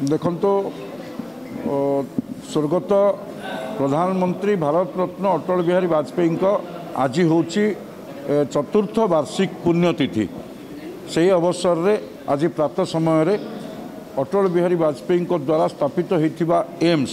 ଦେଖନ୍ତୁ ସ୍ୱର୍ଗତ ପ୍ରଧାନମନ୍ତ୍ରୀ ଭାରତରତ୍ନ ଅଟଳ ବିହାରୀ ବାଜପେୟୀଙ୍କ ଆଜି ହେଉଛି ଚତୁର୍ଥ ବାର୍ଷିକ ପୁଣ୍ୟତିଥି। ସେହି ଅବସରରେ ଆଜି ପ୍ରାତଃ ସମୟରେ ଅଟଳ ବିହାରୀ ବାଜପେୟୀଙ୍କ ଦ୍ୱାରା ସ୍ଥାପିତ ହୋଇଥିବା ଏମ୍ସ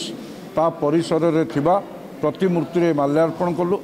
ତା ପରିସରରେ ଥିବା ପ୍ରତିମୂର୍ତ୍ତିରେ ମାଲ୍ୟାର୍ପଣ କଲୁ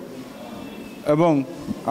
ଏବଂ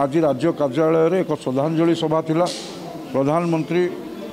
ଆଜି ରାଜ୍ୟ କାର୍ଯ୍ୟାଳୟରେ ଏକ ଶ୍ରଦ୍ଧାଞ୍ଜଳି ସଭା ଥିଲା। ପ୍ରଧାନମନ୍ତ୍ରୀ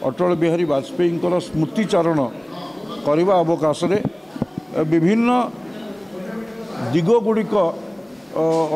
ଅଟଳ ବିହାରୀ ବାଜପେୟୀଙ୍କର ସ୍ମୃତିଚାରଣ କରିବା ଅବକାଶରେ ବିଭିନ୍ନ ଦିଗଗୁଡ଼ିକ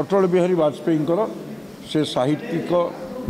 ଅଟଳ ବିହାରୀ ବାଜପେୟୀଙ୍କର ସେ ସାହିତ୍ୟିକ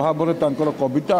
ଭାବରେ ତାଙ୍କର କବିତା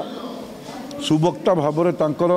ସୁବକ୍ତା ଭାବରେ ତାଙ୍କର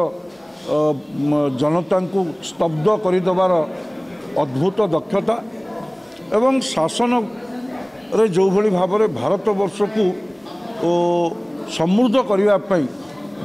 ଜନତାଙ୍କୁ ସ୍ତବ୍ଧ କରିଦେବାର ଅଦ୍ଭୁତ ଦକ୍ଷତା ଏବଂ ଶାସନରେ ଯେଉଁଭଳି ଭାବରେ ଭାରତବର୍ଷକୁ ସମୃଦ୍ଧ କରିବା ପାଇଁ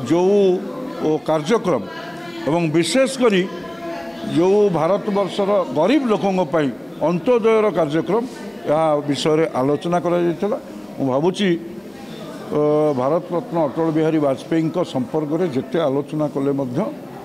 ଯେଉଁ କାର୍ଯ୍ୟକ୍ରମ ଏବଂ ବିଶେଷ କରି ଯେଉଁ ଭାରତବର୍ଷର ଗରିବ ଲୋକଙ୍କ ପାଇଁ ଅନ୍ତ୍ୟୋଦୟର କାର୍ଯ୍ୟକ୍ରମ ଏହା ବିଷୟରେ ଆଲୋଚନା କରାଯାଇଥିଲା। ମୁଁ ଭାବୁଛି ଭାରତରତ୍ନ ଅଟଳ ବିହାରୀ ବାଜପେୟୀଙ୍କ ସମ୍ପର୍କରେ ଯେତେ ଆଲୋଚନା କଲେ ମଧ୍ୟ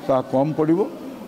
ତାହା କମ୍ ପଡ଼ିବ।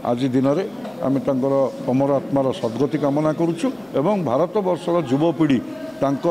ଆଜି ଦିନରେ ଆମେ ତାଙ୍କର ଅମର ଆତ୍ମାର ସଦ୍ଗତି କାମନା କରୁଛୁ ଏବଂ ଭାରତବର୍ଷର ଯୁବପିଢ଼ି ତାଙ୍କ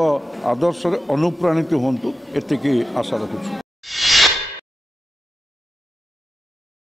ଆଦର୍ଶରେ ଅନୁପ୍ରାଣିତ ହୁଅନ୍ତୁ ଏତିକି ଆଶା ରଖୁଛୁ।